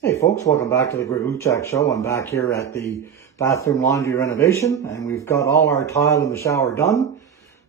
Hey folks, welcome back to the Greg Luchak Show. I'm back here at the bathroom laundry renovation and we've got all our tile in the shower done.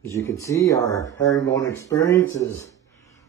As you can see, our herringbone experience is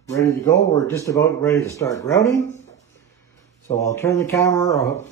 ready to go. We're just about ready to start grouting. So I'll turn the camera,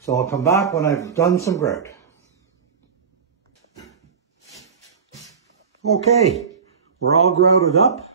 so I'll come back when I've done some grout. Okay, we're all grouted up.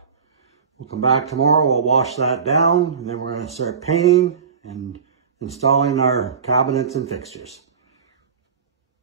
We'll come back tomorrow, we'll wash that down, and then we're gonna start painting and installing our cabinets and fixtures.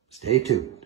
Stay tuned.